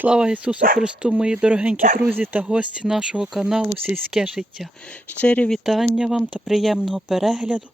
Слава Ісусу Христу, мої дорогенькі друзі та гості нашого каналу Сільське життя. Щирі вітання вам та приємного перегляду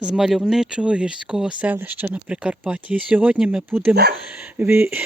з мальовничого гірського селища на Прикарпатті. І сьогодні ми будемо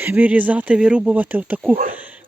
вирізати, вирубувати отаку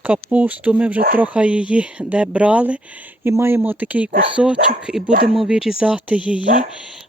капусту. Ми вже трохи її де брали і маємо такий кусочок і будемо вирізати її,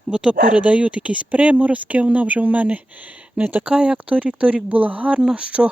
бо то передають якісь приморозки. Вона вже в мене не така, як торік. Торік була гарна, що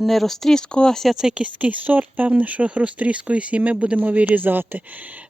не розтріскувалася. Це якийсь такий сорт, певне, що розтріскується, і ми будемо вирізати.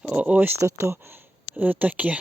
Ось то, то е, таке.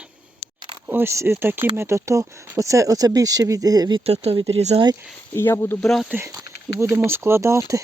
Ось е, такі ми то, то оце, оце більше від, е, від то, то відрізай. І я буду брати і будемо складати.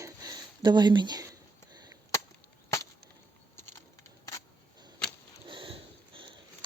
Давай мені.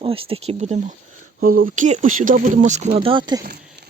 Ось такі будемо головки. Ось сюди будемо складати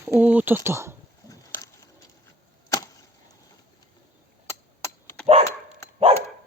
у то-то.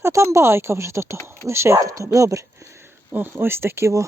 А там байка вже то-то. Лише то-то. Добре. О, ось такі о.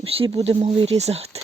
Всі будемо вирізати.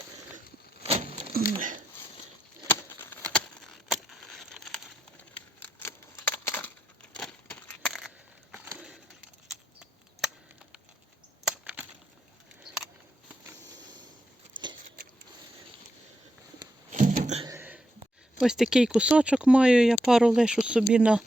Ось такий кусочок маю, я пару лишу собі на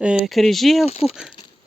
е, крижілку.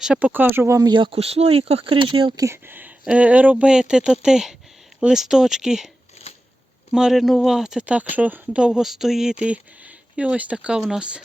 Ще покажу вам, як у слоїках крижілки е, робити, то те листочки маринувати, так що довго стоїть. І, ось така у нас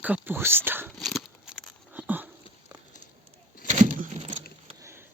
капуста.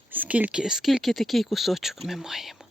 Скільки, скільки такий кусочок ми маємо.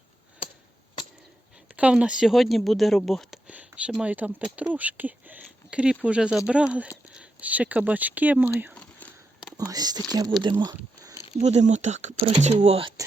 Така в нас сьогодні буде робота. Ще маю там петрушки, кріп вже забрали, ще кабачки маю. Ось таке будемо, будемо так працювати.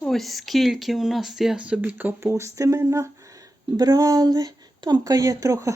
Ось скільки у нас я собі капусти ми набрали. Там є трохи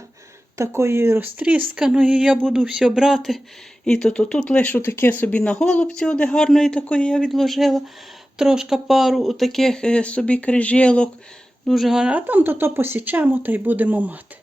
такої розтрісканої, я буду все брати. І то, то тут лише таке собі на голубці, оде гарної такої я відложила. Трошки пару таких е, собі крижілок. Дуже гарно. А там то, то посічемо та й будемо мати.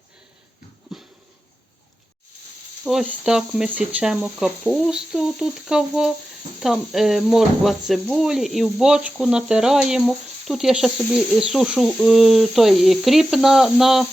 Ось так ми січемо капусту тут каво, там е, морква цибулі і в бочку натираємо. Тут я ще собі е, сушу е, той кріп на, на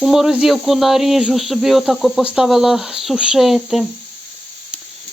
у морозилку наріжу, собі отако поставила сушити.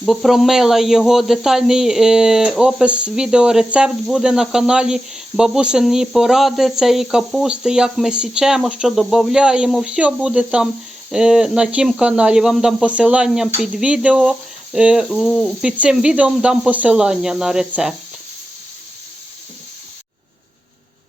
Бо промила його детальний е, опис, відеорецепт буде на каналі Бабусині поради цієї капусти, як ми січемо, що додаємо. Все буде там на тім каналі. Вам дам посилання під відео. Е, під цим відео дам посилання на рецепт.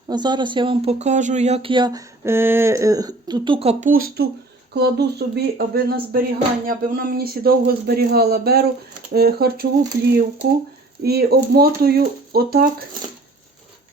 А зараз я вам покажу, як я е, е, ту- ту капусту кладу собі, аби на зберігання, аби вона мені сі довго зберігала. Беру е, харчову плівку і обмотую отак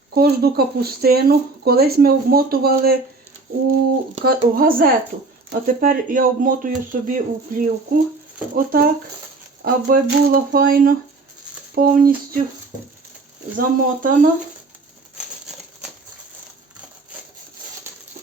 кожну капустину. Колись ми обмотували у газету, а тепер я обмотую собі у плівку, отак, аби було файно повністю замотано.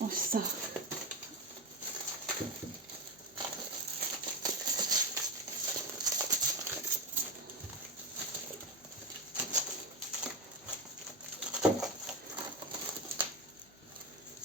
Ось так.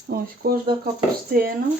Ось кожна капустина.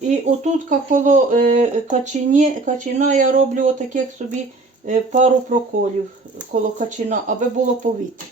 І отут коло е, качині, качина я роблю отаких собі е, пару проколів коло качина, аби було повітря.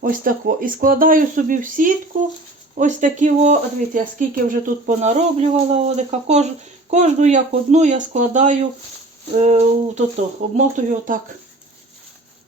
Ось так. І складаю собі в сітку. Ось такі, о, дивіться, я скільки вже тут понароблювала. Кож, кожну як одну я складаю е, то-то, обмотую отак,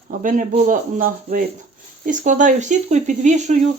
аби не було вона видно. І складаю в сітку і підвішую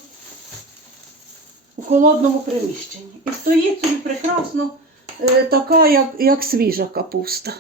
у холодному приміщенні. І стоїть собі прекрасно е, така, як, як свіжа капуста.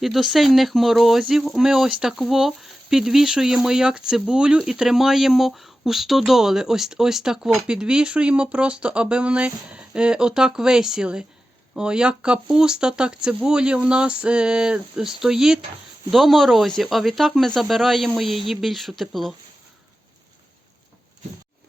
І до сильних морозів ми ось так во підвішуємо як цибулю і тримаємо у стодоли. Ось, ось так підвішуємо просто, аби вони е, отак висіли. О, як капуста, так цибулі у нас е, стоїть до морозів, а відтак ми забираємо її більш у тепло.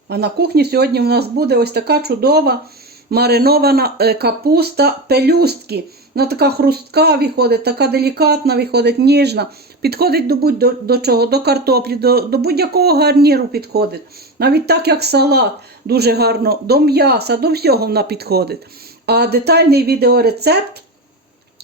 А на кухні сьогодні у нас буде ось така чудова маринована е, капуста пелюстки. Вона така хрустка виходить, така делікатна виходить, ніжна. Підходить до будь до, до чого, до картоплі, до, до будь-якого гарніру підходить. Навіть так, як салат, дуже гарно, до м'яса, до всього вона підходить. А детальний відеорецепт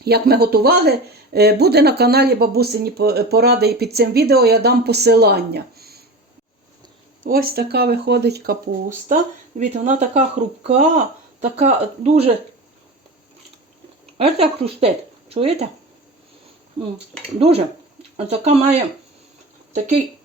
як ми готували, е, буде на каналі Бабусині поради і під цим відео я дам посилання. Ось така виходить капуста. Дивіться, вона така хрупка, така дуже. Ось хрустить. Чуєте? Дуже. А така має такий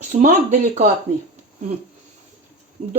смак делікатний.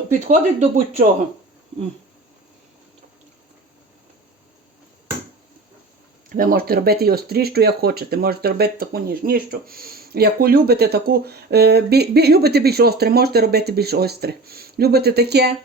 Підходить до будь-чого. Ви можете робити її острішу, як хочете, можете робити таку ніжнішу, яку любите, таку е, бі, бі- любите більш остре, можете робити більш остре. Любите таке,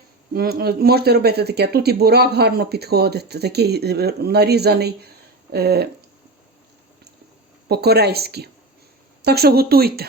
можете робити таке. Тут і бурак гарно підходить, такий е, нарізаний е, по-корейськи. Так що готуйте.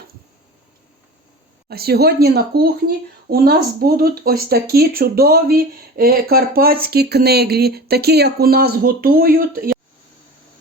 А сьогодні на кухні у нас будуть ось такі чудові е, карпатські книглі, такі, як у нас готують.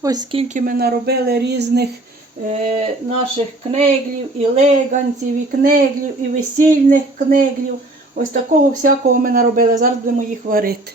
Ось скільки ми наробили різних е, наших кнеглів, і леганців, і кнеглів, і весільних кнеглів. Ось такого всякого ми наробили. Зараз будемо їх варити.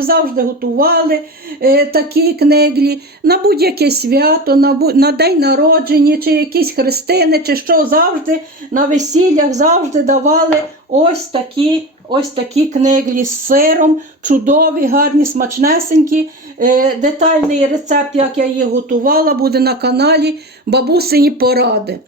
Завжди готували е, такі кнеглі на будь-яке свято, на, бу- на день народження, чи якісь хрестини, чи що завжди на весіллях завжди давали ось такі, ось такі кнеглі з сиром, чудові, гарні, смачнесенькі. Е, детальний рецепт, як я їх готувала, буде на каналі Бабусині поради.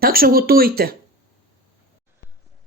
Так що готуйте.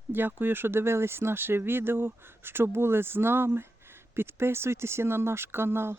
Дякую, що дивились наше відео, що були з нами. Підписуйтеся на наш канал.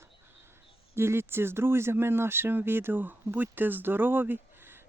Діліться з друзями нашим відео. Будьте здорові,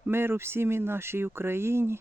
миру всім і нашій Україні.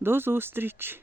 До зустрічі!